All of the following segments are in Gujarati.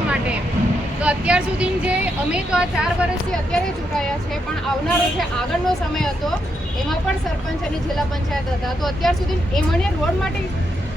રોડ માટે. તો અત્યાર સુધી જે અમે તો આ ચાર વર્ષથી અત્યારે ચૂંટાયા છે પણ આવનારો જે આગળનો સમય હતો એમાં પણ સરપંચ અને જિલ્લા પંચાયત હતા. તો અત્યાર સુધી એમણે રોડ માટે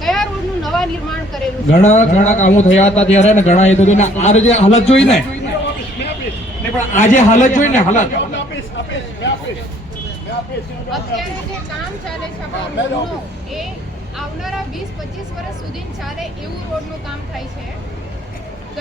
કયા રોડનું નવા નિર્માણ કરેલું ઘણા ઘણા કામો થયા હતા ત્યારે ને ઘણા એ તો આ જે હાલત જોઈ ને ને પણ આજે હાલત જોઈ ને હાલત. અત્યારે જે કામ ચાલે છે એ આવનારા વીસ પચીસ વર્ષ સુધી ચાલે એવું રોડનું કામ થાય છે.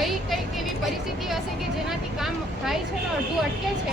કઈ કંઈક એવી પરિસ્થિતિ હશે કે જેનાથી કામ થાય છે ને અડધું અટકે છે,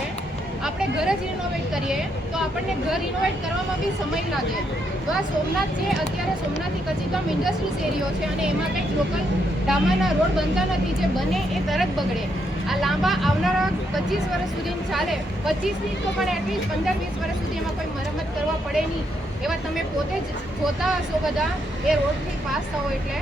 આપણે ઘર જ રિનોવેટ કરીએ, તો આપણને ઘર રિનોવેટ કરવામાં બી સમય લાગે. તો આ સોમનાથ છે, અત્યારે સોમનાથથી કચીકમ ઇન્ડસ્ટ્રીઝ એરિયો છે અને એમાં કંઈક લોકલ ડામરના રોડ બનતા નથી, જે બને એ તરત બગડે. આ લાંબા આવનારા પચીસ વર્ષ સુધી ચાલે. પચીસની તો પણ એટલીસ્ટ પંદર વીસ વર્ષ સુધી એમાં કોઈ મરમત કરવા પડે નહીં. એવા તમે પોતે જ જોતા હશો બધા, એ રોડથી પાસ થાઓ એટલે.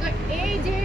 તો એ જે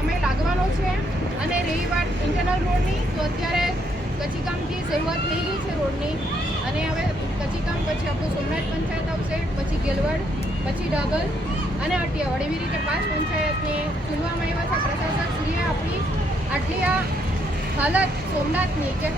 સમય લાગવાનો છે અને રહી વાત ઇન્ટરનલ રોડની તો અત્યારે કચીકામથી શરૂઆત થઈ ગઈ છે રોડની અને હવે કચીકામ પછી આપણું સોમનાથ પંચાયત આવશે, પછી ગેલવડ, પછી ડાગર અને અટિયાવડ. એવી રીતે પાંચ પંચાયતને ખુલવામાં આવ્યા છે. પ્રશાસકશ્રીએ આપણી આટલી આ હાલત સોમનાથની કે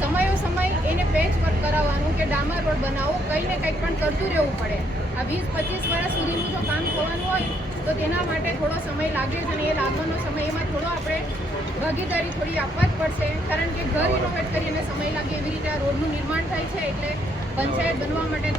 સમયો સમય એને પેચ વર્ક કરાવવાનું કે ડામર રોડ બનાવો કંઈ ને કંઈક પણ કરતું રહેવું પડે. આ વીસ પચીસ વર્ષ સુધીનું જો કામ થવાનું હોય, તો તેના માટે થોડો સમય લાગે છે અને એ લાગવાનો સમય એમાં થોડો આપણે ભાગીદારી થોડી આપવા જ પડશે, કારણ કે ઘર ઇનોવેટ કરીને સમય લાગે એવી રીતે આ રોડનું નિર્માણ થાય છે, એટલે પંચાયત બનવા માટે